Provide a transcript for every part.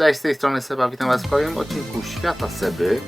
Cześć, z tej strony Seba, witam Was w kolejnym odcinku Świata Seby.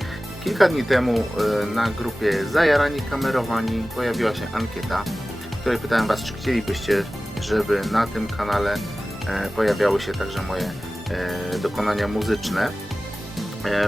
Kilka dni temu e, na grupie Zajarani Kamerowani pojawiła się ankieta, w której pytałem Was, czy chcielibyście, żeby na tym kanale e, pojawiały się także moje e, dokonania muzyczne.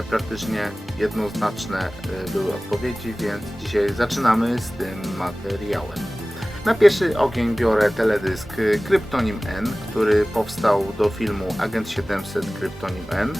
Praktycznie jednoznaczne były odpowiedzi, więc dzisiaj zaczynamy z tym materiałem. Na pierwszy ogień biorę teledysk y, Kryptonim N, który powstał do filmu Agent 700 Kryptonim N.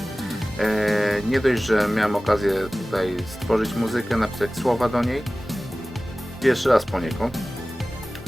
E, nie dość, że miałem okazję tutaj stworzyć muzykę, napisać słowa do niej. Pierwszy raz poniekąd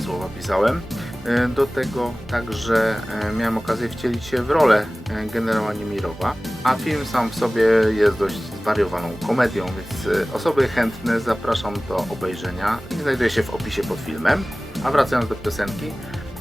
słowa pisałem. E, do tego także e, miałem okazję wcielić się w rolę generała Niemirowa, a film sam w sobie jest dość zwariowaną komedią, więc osoby chętne zapraszam do obejrzenia. Znajduje się w opisie pod filmem. A wracając do piosenki,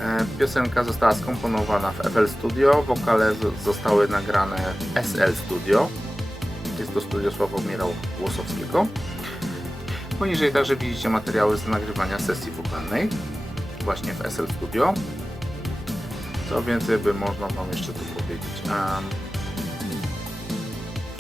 e, piosenka została skomponowana w FL Studio, wokale zostały nagrane w SL Studio. Jest to studio Sławomira Łosowskiego. Poniżej także widzicie materiały z nagrywania sesji wokalnej właśnie w SL Studio. Co więcej by można Wam jeszcze tu powiedzieć. Em,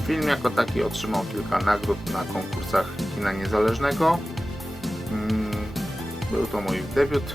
Film jako taki otrzymał kilka nagród na konkursach kina niezależnego. Był to mój debiut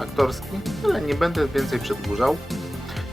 aktorski, ale nie będę więcej przedłużał.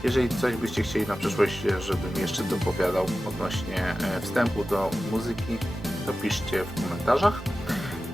Jeżeli coś byście chcieli na przyszłość, żebym jeszcze dopowiadał odnośnie e, wstępu do muzyki, to piszcie w komentarzach.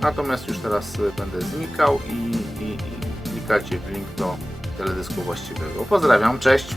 Natomiast już teraz e, będę znikał i, i, i klikacie w link do teledysku właściwego. Pozdrawiam, cześć!